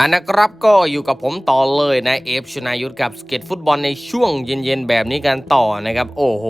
อันนะครับก็อยู่กับผมต่อเลยนะเอฟชนายุทธกับสเก็ตฟุตบอลในช่วงเย็นๆแบบนี้กันต่อนะครับโอ้โห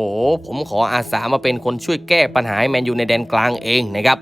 ผมขออาสามาเป็นคนช่วยแก้ปัญหาให้แมนยูในแดนกลางเองนะครับ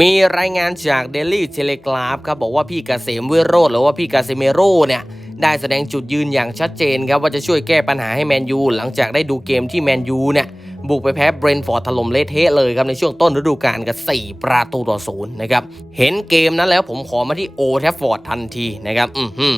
มีรายงานจากเดลี่เทเลกราฟครับบอกว่าพี่กเกษมวิโรธหรือว่าพี่กาเซเมโร่เนี่ย ได้แสดงจุดยืนอย่างชัดเจนครับว่าจะช่วยแก้ปัญหาให้แมนยูหลังจากได้ดูเกมที่แมนยูเนี่ยบุกไปแพ้เบรนฟอร์ดถล่มเละเทะเลยครับในช่วงต้นฤดูกาลกับ 4 ประตูต่อศูนย์นะครับ เห็นเกมนั้นแล้วผมขอมาที่โอแทฟฟอร์ดทันทีนะครับอือหื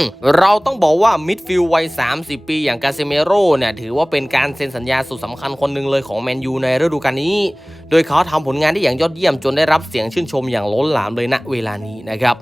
อเราต้องบอกว่ามิดฟิลด์วัย 30 ปีอย่างกาเซเมโร่เนี่ยถือว่าเป็นการเซ็นสัญญาสุดสำคัญคนหนึ่งเลยของแมนยูในฤดูกาลนี้ โดยเขาทำผลงานได้อย่างยอดเยี่ยมจนได้รับเสียงชื่นชมอย่างล้นหลามเลยณเวลานี้นะครับ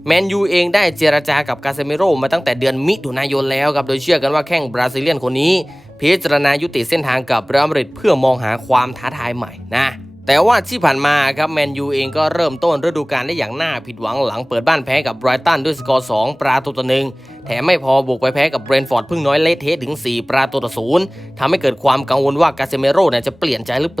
แมนยูเองได้เจรจากับกาเซเมโรมาตั้งแต่เดือนมิถุนายนแล้วครับ โดยเชื่อกันว่าแข้งบราซิเลียนคนนี้ พิจารณายุติเส้นทางกับเรอัลมาดริดเพื่อมองหาความท้าทายใหม่นะแต่ว่าที่ผ่านมาครับแมนยูเองก็เริ่มต้นฤดูกาลได้อย่างน่าผิดหวังหลังเปิดบ้านแพ้กับไบรตันด้วยสกอร์ 2 ประตูต่อหนึ่งแถมไม่พอบุกไปแพ้กับเบรนฟอร์ดเพิ่งน้อยเลเทะถึง 4 ประตูต่อศูนย์ทำให้เกิดความกังวลว่ากาเซเมโร่เนี่ยจะเปลี่ยนใจหรือเป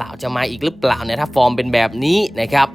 ล่าจะมาอีกหรือเปล่าเนี่ยถ้าฟอร์มเป็นแบบนี้นะครับ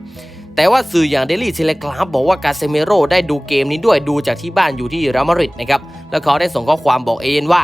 แต่ว่าสื่ออย่างเดลี่เทเลกราฟบอกว่ากาเซเมโรได้ดูเกมนี้ด้วยดูจากที่บ้านอยู่ที่เรอัลมาดริดนะครับแล้วเขาได้ส่งข้อความบอกเอเยนว่า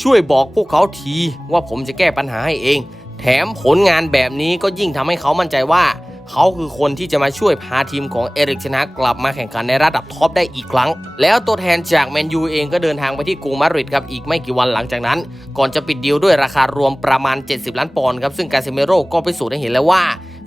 ช่วยบอกพวกเขาทีว่าผมจะแก้ปัญหาให้เอง แถมผลงานแบบนี้ก็ยิ่งทำให้เขามั่นใจว่าเขาคือคนที่จะมาช่วยพาทีมของเอริกชนะกลับมาแข่งขันในระดับท็อปได้อีกครั้ง แล้วตัวแทนจากแมนยูเองก็เดินทางไปที่กรุงมาดริดครับอีกไม่กี่วันหลังจากนั้น ก่อนจะปิดดีลด้วยราคารวมประมาณ 70 ล้านปอนด์ครับซึ่งกาเซเมโร่ก็พิสูจน์ให้เห็นแล้วว่า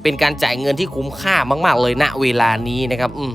เป็นการจ่ายเงินที่คุ้มค่ามากๆเลยณเวลานี้นะครับอื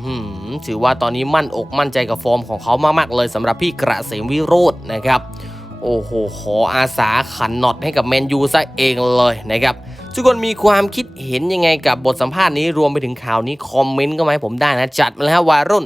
ถือว่าตอนนี้มั่นอกมั่นใจกับฟอร์มของเขามากๆเลยสำหรับพี่กระเสมวิโรจน์นะครับโอ้โห ขออาสาขันน็อตให้กับแมนยูซะเองเลยนะครับ ทุกคนมีความคิดเห็นยังไงกับบทสัมภาษณ์นี้รวมไปถึงข่าวนี้ คอมเมนต์ก็มาให้ผมได้นะ จัดมาแล้ววารุ่น